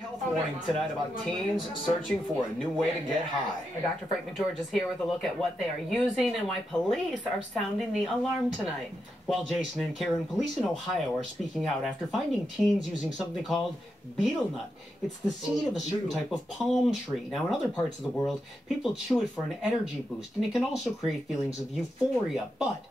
Health warning tonight about teens searching for a new way to get high. Dr. Frank McGeorge is here with a look at what they are using and why police are sounding the alarm tonight. Well, Jason and Karen, police in Ohio are speaking out after finding teens using something called betel nut. It's the seed of a certain type of palm tree. Now, in other parts of the world, people chew it for an energy boost, and it can also create feelings of euphoria. But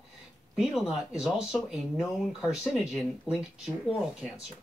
betel nut is also a known carcinogen linked to oral cancer.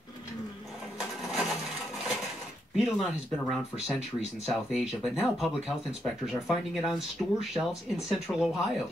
Betel nut has been around for centuries in South Asia, but now public health inspectors are finding it on store shelves in central Ohio.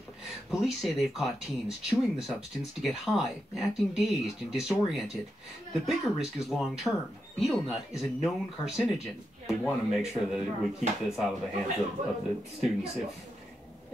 Police say they've caught teens chewing the substance to get high, acting dazed and disoriented. The bigger risk is long term. Betel nut is a known carcinogen. We want to make sure that we keep this out of the hands of, of the students if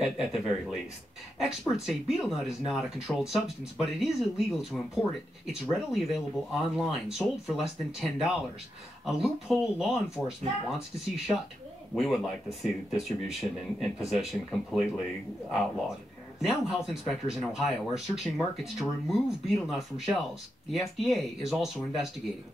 at, at, the very least. Experts say betel nut is not a controlled substance, but it is illegal to import it. It's readily available online, sold for less than $10. A loophole law enforcement wants to see shut. We would like to see distribution and, and possession completely outlawed. Now, health inspectors in Ohio are searching markets to remove betel nut from shelves. The FDA is also investigating.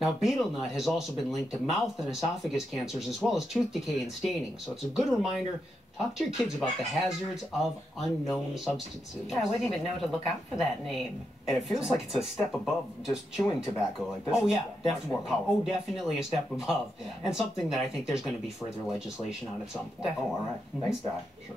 Now, betel nut has also been linked to mouth and esophagus cancers as well as tooth decay and staining. So it's a good reminder talk to your kids about the hazards of unknown substances. Yeah, I wouldn't even know to look out for that name. And it feels like it's a step above just chewing tobacco like this. Oh, yeah, definitely. more powerful. Oh, definitely a step above. Yeah. And something that I think there's going to be further legislation on at some point. Definitely. Oh, all right. Mm -hmm. Thanks, Dad. Sure.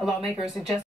A lawmaker suggests